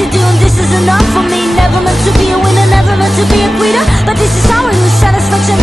to do and this is enough for me. Never meant to be a winner, never meant to be a quitter But this is how I lose satisfaction.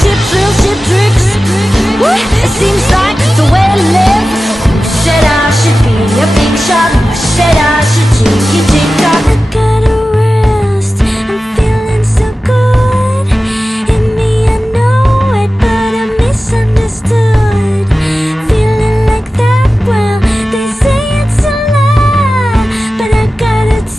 Chip thrill, chip tricks. It seems like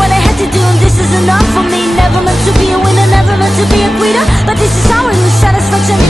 what I had to do, and this is enough for me. Never meant to be a winner, never meant to be a quitter, but this is how I knew satisfaction.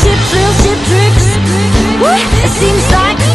Chip thrill, chip tricks. It seems like.